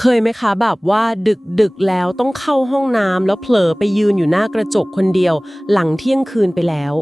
เคยไหมคะแบบว่าดึกดึกๆแล้วต้องเข้าห้องน้ำแล้วเผลอไปยืนอยู่หน้ากระจกคนเดียว หลังเที่ยงคืนไปแล้ว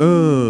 เออ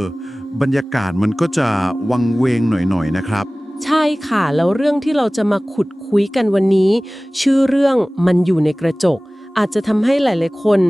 บรรยากาศมันก็จะวังเวงหน่อยๆนะครับ ใช่ค่ะ แล้วเรื่องที่เราจะมาขุดคุยกันวันนี้ ชื่อเรื่องมันอยู่ในกระจก อาจจะทำให้หลาย ๆ คน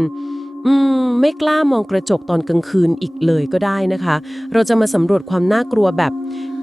อืมไม่กล้ามองกระจกตอนกลางคืนอีกเลยก็ได้นะคะ เราจะมาสำรวจความน่ากลัวแบบ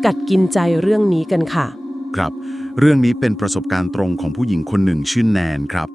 กัดกินใจเรื่องนี้กันค่ะ ครับ เรื่องนี้เป็นประสบการณ์ตรงของผู้หญิงคนหนึ่งชื่อแนนครับ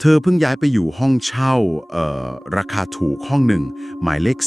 เธอเพิ่งย้ายไปอยู่ห้องเช่าเอ่อราคาถูกห้องหนึ่ง หมายเลข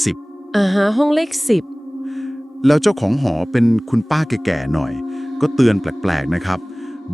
อ่าฮะห้องเลขสิบ10 แล้วเจ้าของหอเป็นคุณป้าแก่ๆหน่อย ก็เตือนแปลกๆนะครับ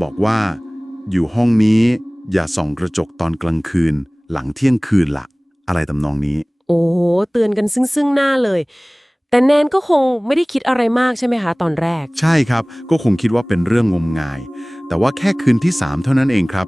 บอกว่าอยู่ห้องนี้อย่าส่องกระจกตอนกลางคืน หลังเที่ยงคืนละอะไรตำนองนี้ โอ้โหเตือนกันซึ่งซึ่งหน้าเลย แต่แนนก็คงไม่ได้คิดอะไรมากใช่ไหมคะตอนแรก ใช่ครับ ก็คงคิดว่าเป็นเรื่องงมงาย แต่ว่าแค่คืนที่ 3 เท่านั้นเองครับ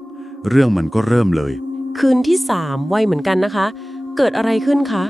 เรื่องมันก็เริ่มเลย คืนที่สามไวเหมือนกันนะคะ เกิดอะไรขึ้นคะ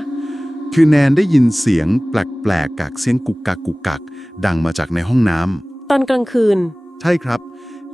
คือแนนได้ยินเสียงแปลกๆกักเสียงกุกกักกุกกัก ดังมาจากในห้องน้ำตอนกลางคืน ใช่ครับ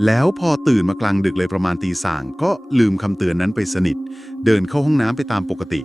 แล้วพอตื่นมากลางดึกเลยประมาณตีสางก็ลืมคำเตือนนั้นไปสนิท เดินเข้าห้องน้ำไปตามปกติ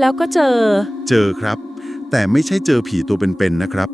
แล้วก็เจอ เจอครับ แต่ไม่ใช่เจอผีตัวเป็นๆนะครับ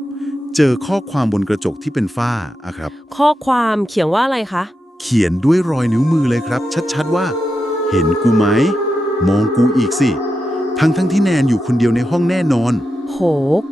เจอข้อความบนกระจกที่เป็นฝ้าอะครับ ข้อความเขียนว่าอะไรคะ เขียนด้วยรอยนิ้วมือเลยครับ ชัดๆว่า เห็นกูไหม มองกูอีกสิ ทั้งทั้งๆที่แนนอยู่คนเดียวในห้องแน่นอน โห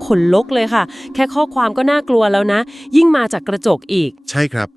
ขนลุกเลยค่ะ แค่ข้อความก็น่ากลัวแล้วนะ ยิ่งมาจากกระจกอีก ใช่ครับ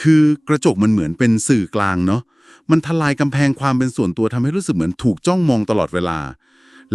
คือกระจกมันเหมือนเป็นสื่อกลางเนาะมันทลายกำแพงความเป็นส่วนตัวทำให้รู้สึกเหมือนถูกจ้องมองตลอดเวลา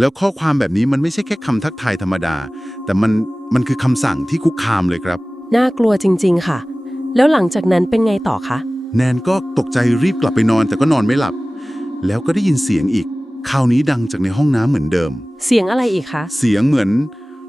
แล้วข้อความแบบนี้มันไม่ใช่แค่คำทักทายธรรมดา แต่มันมันคือคำสั่งที่คุกคามเลยครับ น่ากลัวจริง ๆ ค่ะ แล้วหลังจากนั้นเป็นไงต่อคะ แนนก็ตกใจรีบกลับไปนอน แต่ก็นอนไม่หลับ แล้วก็ได้ยินเสียงอีก คราวนี้ดังจากในห้องน้ำเหมือนเดิม เสียงอะไรอีกคะ เสียงเหมือน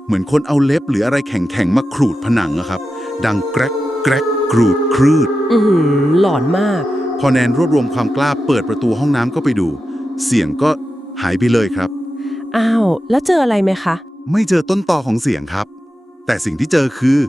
เหมือนคนเอาเล็บหรืออะไรแข็งๆมาขูดผนังอะครับ ดังแกรกแกรกกรูดครืด อือหือหลอนมาก พอแนนรวบรวมความกล้าเปิดประตูห้องน้ำก็ไปดู เสียงก็หายไปเลยครับ อ้าว แล้วเจออะไรไหมคะ ไม่เจอต้นตอของเสียงครับ แต่สิ่งที่เจอคือ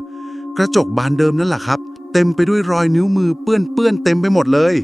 กระจกบานเดิมนั่นแหละครับ เต็มไปด้วยรอยนิ้วมือเปื้อนเปื้อนๆเต็มไปหมดเลย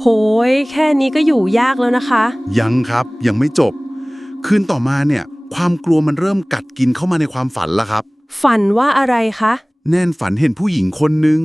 โหย แค่นี้ก็อยู่ยากแล้วนะคะ ยังครับยังไม่จบ คืนต่อมาเนี่ย ความกลัวมันเริ่มกัดกินเข้ามาในความฝันละครับ ฝันว่าอะไรคะ แน่นฝันเห็นผู้หญิงคนหนึ่ง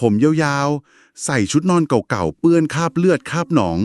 ผมยาวๆ ใส่ชุดนอนเก่าๆ เปื้อนคราบเลือดคราบหนอง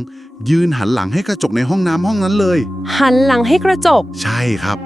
ยืนหันหลังให้กระจกในห้องน้ำห้องนั้นเลย หันหลังให้กระจก ใช่ครับ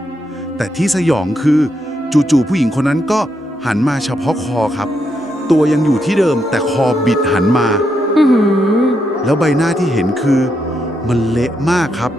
แต่ที่สยองคือ จู่ๆผู้หญิงคนนั้นก็หันมาเฉพาะคอครับ ตัวยังอยู่ที่เดิมแต่คอบิดหันมา อือหือ แล้วใบหน้าที่เห็นคือ มันเละมากครับ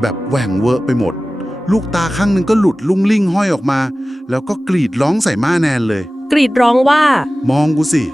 แบบแหว่งเวอะไปหมด ลูกตาข้างหนึงก็หลุดลุ่งลิ่งห้อยออกมา แล้วก็กรีดร้องใส่ม่าแนนเลย กรีดร้องว่า มองกูสิ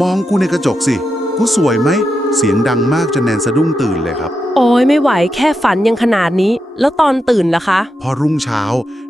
มองกูในกระจกสิ กูสวยไหม เสียงดังมากจนแนนสะดุ้งตื่นเลยครับ โอ้ยไม่ไหวแค่ฝันยังขนาดนี้ แล้วตอนตื่นล่ะคะ พอรุ่งเช้า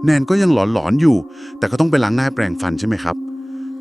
แนนก็ยังหลอนๆอยู่ แต่ก็ต้องไปล้างหน้าแปรงฟันใช่ไหมครับ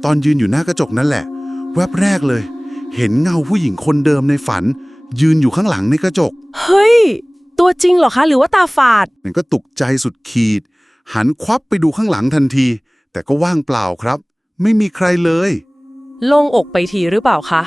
ตอนยืนอยู่หน้ากระจกนั่นแหละ แวบแรกเลย เห็นเงาผู้หญิงคนเดิมในฝัน ยืนอยู่ข้างหลังในกระจก เฮ้ย ตัวจริงเหรอคะ หรือว่าตาฝาด แนนก็ตกใจสุดขีด หันควับไปดูข้างหลังทันที แต่ก็ว่างเปล่าครับ ไม่มีใครเลย โล่งอกไปทีหรือเปล่าคะ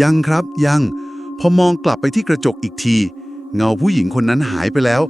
ยังครับยัง พอมองกลับไปที่กระจกอีกที เงาผู้หญิงคนนั้นหายไปแล้ว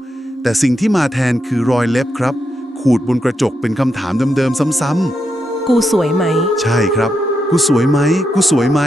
แต่สิ่งที่มาแทนคือรอยเล็บครับ ขูดบนกระจกเป็นคำถามเดิมๆซ้ำกูสวยไหม ๆ ใช่ครับ กูสวยไหม กูสวยไหม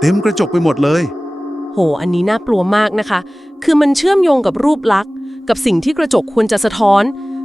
เต็มกระจกไปหมดเลย โห อันนี้น่ากลัวมากนะคะ คือมันเชื่อมโยงกับรูปลักษณ์ กับสิ่งที่กระจกควรจะสะท้อน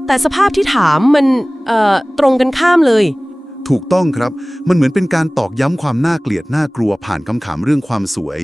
แต่สภาพที่ถามมัน เอ่อ ตรงกันข้ามเลย ถูกต้องครับ มันเหมือนเป็นการตอกย้ำความน่าเกลียดน่ากลัวผ่านคำถามเรื่องความสวย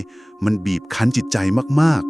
มันบีบคั้นจิตใจมาก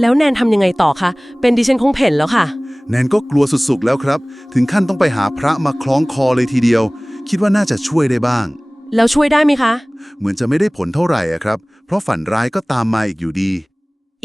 แล้วแนนทำยังไงต่อคะ เป็นดิฉันคงเพ่นแล้วค่ะ ๆ แนนก็กลัวสุดๆแล้วครับ ถึงขั้นต้องไปหาพระมาคล้องคอเลยทีเดียว คิดว่าน่าจะช่วยได้บ้าง แล้วช่วยได้ไหมคะ เหมือนจะไม่ได้ผลเท่าไหร่อะครับ เพราะฝันร้ายก็ตามมาอีกอยู่ดี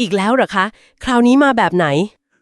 อีกแล้วเหรอคะ คราวนี้มาแบบไหน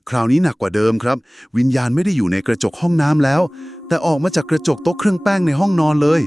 คราวนี้หนักกว่าเดิมครับ วิญญาณไม่ได้อยู่ในกระจกห้องน้ำแล้ว แต่ออกมาจากกระจกโต๊ะเครื่องแป้งในห้องนอนเลย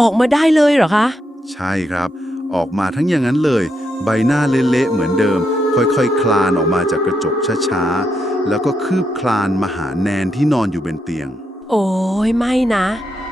ออกมาได้เลยเหรอคะ ใช่ครับ ออกมาทั้งอย่างนั้นเลย ใบหน้าเละๆเหมือนเดิม ค่อยๆคคลานออกมาจากกระจกช้าๆ แล้วก็คืบคลานมาหาแนนที่นอนอยู่บนเตียง โอ้ยไม่นะ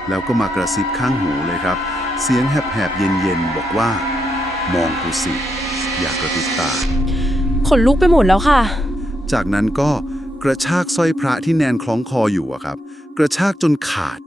แล้วก็มากระซิบข้างหูเลยครับ เสียงแหบๆเย็นๆบอกว่า มองกูสิ อย่างกระพริบตา ขนลุกไปหมดแล้วค่ะ จากนั้นก็กระชากสร้อยพระที่แนนคล้องคออยู่อะครับ กระชากจนขาด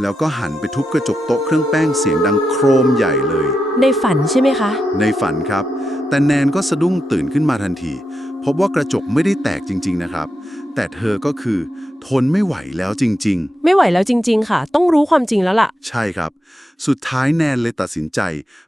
แล้วก็หันไปทุบกระจกโต๊ะเครื่องแป้งเสียงดังโครมใหญ่เลย ในฝันใช่ไหมคะ ในฝันครับ แต่แนนก็สะดุ้งตื่นขึ้นมาทันที พบว่ากระจกไม่ได้แตกจริง ๆนะครับ แต่เธอก็คือ ทนไม่ไหวแล้วจริงไม่ไหวแล้วจริง ๆ ค่ะ ต้องรู้ความจริงแล้วล่ะๆใช่ครับ สุดท้ายแนนเลยตัดสินใจ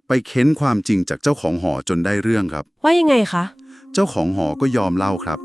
ไปเค้นความจริงจากเจ้าของหอจนได้เรื่องครับ ว่ายังไงคะ เจ้าของหอก็ยอมเล่าครับ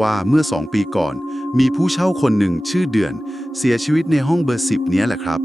ว่าเมื่อสองปีก่อน มีผู้เช่าคนหนึ่งชื่อเดือน เสียชีวิตในห้องเบอร์สิบเนี้ยแหละครับ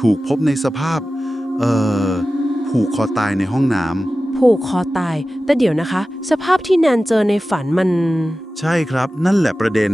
ถูกพบในสภาพ เอ่อ ผูกคอตายในห้องน้ำผูกคอตาย แต่เดี๋ยวนะคะ สภาพที่แนนเจอในฝันมัน ใช่ครับ นั่นแหละประเด็น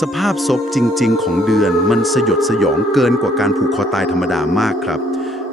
สภาพศพจริง ๆ ของเดือน มันสยดสยองเกินกว่าการผูกคอตายธรรมดามากครับ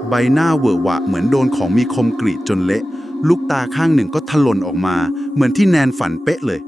ใบหน้าเวอะหวะเหมือนโดนของมีคมกรีดจนเละ ลูกตาข้างหนึ่งก็ถลนออกมา เหมือนที่แนนฝันเป๊ะเลย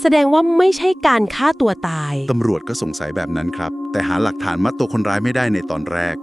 แสดงว่าไม่ใช่การฆ่าตัวตาย ตำรวจก็สงสัยแบบนั้นครับ แต่หาหลักฐานมัดตัวคนร้ายไม่ได้ในตอนแรก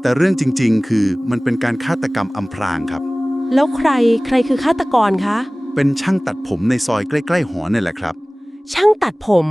แต่เรื่องจริง ๆ คือมันเป็นการฆาตกรรมอำพรางครับ แล้วใครใครคือฆาตกรคะ เป็นช่างตัดผมในซอยใกล้ ๆ หอนี่นแหละครับ ช่างตัดผม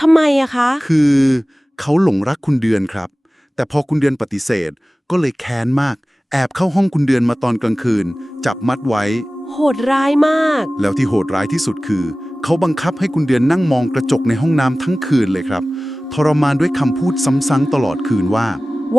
ทำไมอะคะ คือเขาหลงรักคุณเดือนครับ แต่พอคุณเดือนปฏิเสธก็เลยแค้นมาก แอบเข้าห้องคุณเดือนมาตอนกลางคืน จับมัดไว้ โหดร้ายมาก แล้วที่โหดร้ายที่สุดคือ เขาบังคับให้คุณเดือนนั่งมองกระจกในห้องน้ำทั้งคืนเลยครับ ทรมานด้วยคำพูดซ้ำๆตลอดคืนว่า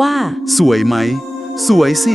ว่า สวยไหม สวยสิ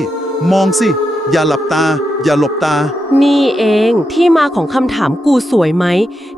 มองสิ อย่าหลับตา อย่าหลบตา นี่เองที่มาของคำถามกูสวยไหม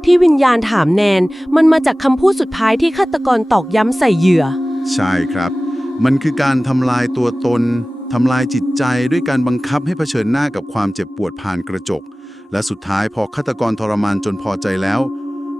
ที่วิญญาณถามแนน มันมาจากคำพูดสุดท้ายที่ฆาตกรตอกย้ำใส่เหยื่อ ใช่ครับ มันคือการทำลายตัวตน ทำลายจิตใจด้วยการบังคับให้เผชิญหน้ากับความเจ็บปวดผ่านกระจก และสุดท้ายพอฆาตกรทรมานจนพอใจแล้ว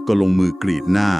ก็ลงมือกรีดหน้า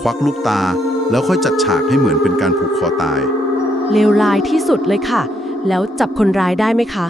ควักลูกตา แล้วค่อยจัดฉากให้เหมือนเป็นการผูกคอตาย เลวร้ายที่สุดเลยค่ะ แล้วจับคนร้ายได้ไหมคะ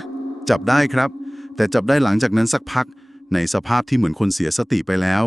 จับได้ครับ แต่จับได้หลังจากนั้นสักพัก ในสภาพที่เหมือนคนเสียสติไปแล้ว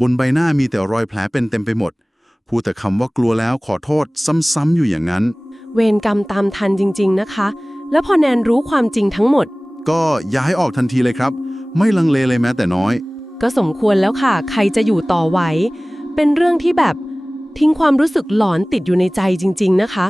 บนใบหน้ามีแต่รอยแผลเป็นเต็มไปหมด พูดแต่คำว่ากลัวแล้วขอโทษซ้ำๆอยู่อย่างนั้น เวรกรรมตามทันจริง ๆนะคะ แล้วพอแนนรู้ความจริงทั้งหมด ก็ย้ายออกทันทีเลยครับ ไม่ลังเลเลยแม้แต่น้อย ก็สมควรแล้วค่ะ ใครจะอยู่ต่อไหว เป็นเรื่องที่แบบทิ้งความรู้สึกหลอนติดอยู่ในใจจริง ๆนะคะ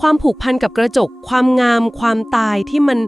ความผูกพันกับกระจก ความงาม ความตายที่มัน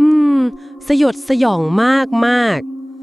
อืม สยดสยองมากมาก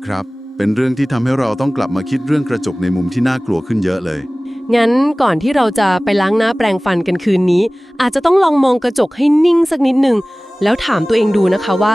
ครับ เป็นเรื่องที่ทำให้เราต้องกลับมาคิดเรื่องกระจกในมุมที่น่ากลัวขึ้นเยอะเลยๆ งั้นก่อนที่เราจะไปล้างหน้าแปรงฟันกันคืนนี้ อาจจะต้องลองมองกระจกให้นิ่งสักนิดหนึ่งแล้วถามตัวเองดูนะคะว่า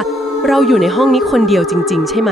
เราอยู่ในห้องนี้คนเดียวจริง ๆ ใช่ไหม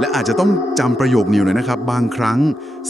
และอาจจะต้องจำประโยคนี้เลยนะครับ บางครั้ง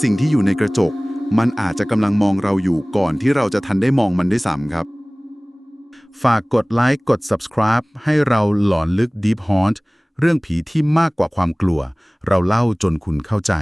สิ่งที่อยู่ในกระจก มันอาจจะกำลังมองเราอยู่ก่อนที่เราจะทันได้มองมันได้วยซ้ำครับ ฝากกดไลค์กด subscribe ให้เราหลอนลึก Deep Haunt เรื่องผีที่มากกว่าความกลัว เราเล่าจนคุณเข้าใจ